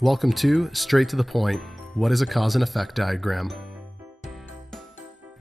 Welcome to Straight to the Point What is a Cause and Effect Diagram?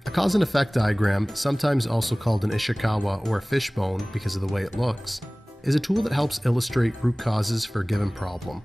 A cause and effect diagram, sometimes also called an Ishikawa or a fishbone because of the way it looks, is a tool that helps illustrate root causes for a given problem.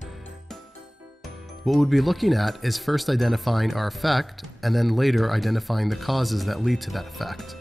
What we'd be looking at is first identifying our effect, and then later identifying the causes that lead to that effect.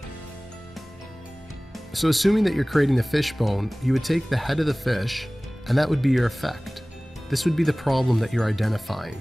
So assuming that you're creating a fishbone, you would take the head of the fish, and that would be your effect. This would be the problem that you're identifying.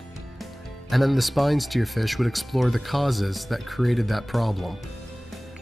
And then the spines to your fish would explore the causes that created that problem.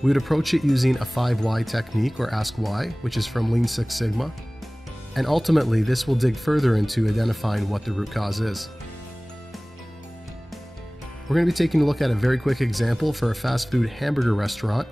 We would approach it using a 5Y technique or Ask Why, which is from Lean Six Sigma. And ultimately, this will dig further into identifying what the root cause is. We're going to be taking a look at a very quick example for a fast food hamburger restaurant,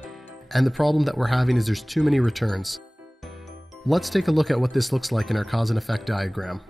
and the problem that we're having is there's too many returns. Let's take a look at what this looks like in our cause and effect diagram.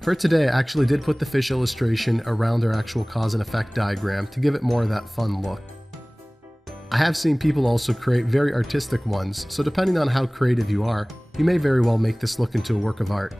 For today, I actually did put the fish illustration around our actual cause and effect diagram to give it more of that fun look. I have seen people also create very artistic ones, so depending on how creative you are, you may very well make this look into a work of art.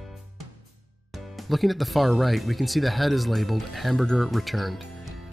Looking at the far right, we can see the head is labeled hamburger returned,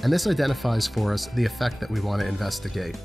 and this identifies for us the effect that we want to investigate.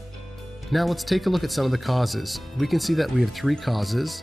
Now let's take a look at some of the causes. We can see that we have three causes.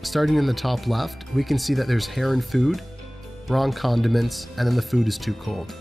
Starting in the top left, we can see that there's hair and food, wrong condiments, and then the food is too cold.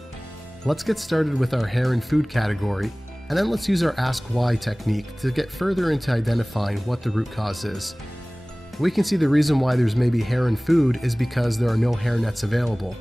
Let's get started with our hair and food category, and then let's use our Ask Why technique to get further into identifying what the root cause is. We can see the reason why there's maybe hair in food is because there are no hair nets available.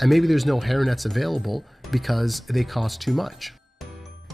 And maybe there's no hair nets available because they cost too much.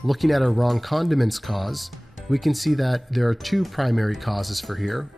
Looking at our wrong condiments cause, we can see that there are two primary causes for here.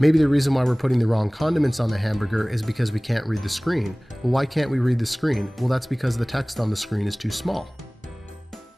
Maybe the reason why we're putting the wrong condiments on the hamburger is because we can't read the screen. Well, why can't we read the screen? Well, that's because the text on the screen is too small.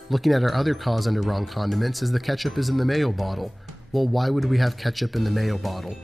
Looking at our other cause under wrong condiments is the ketchup is in the mayo bottle. Well, why would we have ketchup in the mayo bottle?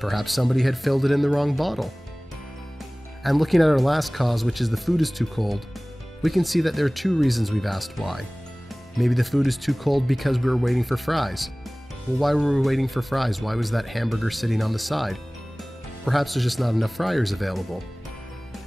Perhaps somebody had filled it in the wrong bottle. And looking at our last cause, which is the food is too cold, we can see that there are two reasons we've asked why. Maybe the food is too cold because we were waiting for fries. Well, why were we waiting for fries? Why was that hamburger sitting on the side? Perhaps there's just not enough fryers available.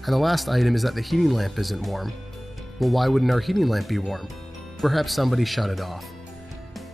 And the last item is that the heating lamp isn't warm. Well, why wouldn't our heating lamp be warm? Perhaps somebody shut it off.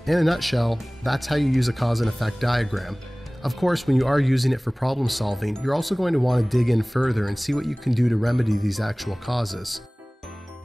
In a nutshell, that's how you use a cause and effect diagram. Of course, when you are using it for problem solving, you're also going to want to dig in further and see what you can do to remedy these actual causes.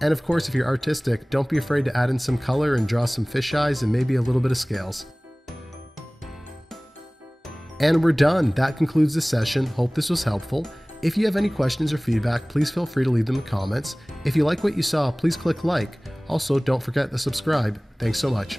And of course, if you're artistic, don't be afraid to add in some color and draw some fish eyes and maybe a little bit of scales. And we're done. That concludes the session. Hope this was helpful. If you have any questions or feedback, please feel free to leave them in the comments. If you like what you saw, please click like. Also, don't forget to subscribe. Thanks so much.